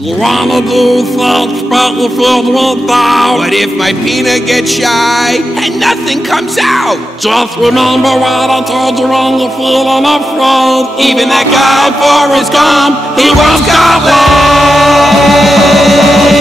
You wanna do sex, but you feel it down. What if my peanut gets shy and nothing comes out? Just remember what I told you when you're feeling afraid. Even that guy Forrest Gump, he once got laid.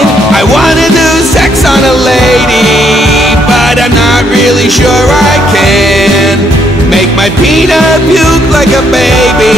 I wanna do sex on a lady, but I'm not really sure I can. Make my peanut puke like a baby,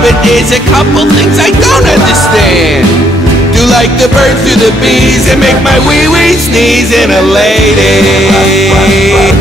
but there's a couple things I don't understand. Like the birds do the bees and make my wee wee sneeze in a lady.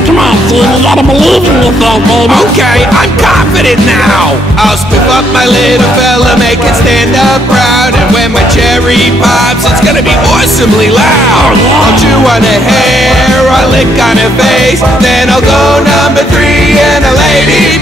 Come on, Tim, you gotta believe in yourself, baby. Okay, I'm confident now. I'll spiff up my little fella, make it stand up proud. And when my cherry pops, it's gonna be awesomely loud. Oh, I'll chew on her hair, I'll lick on her face. Then I'll go number three and a lady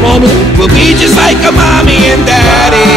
Baby. We'll be just like a mommy and daddy.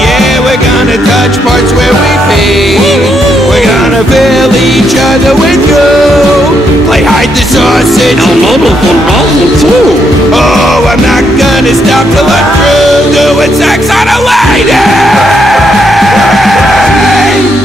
Yeah, we're gonna touch parts where we feel. We're gonna fill each other with you. Play hide the sausage. Maybe can bang you too. Oh, I'm not gonna stop till I'm through doing sex on a lady.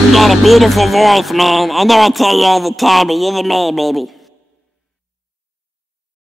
You got a beautiful voice, man. I know I tell you all the time, but you're the man, baby.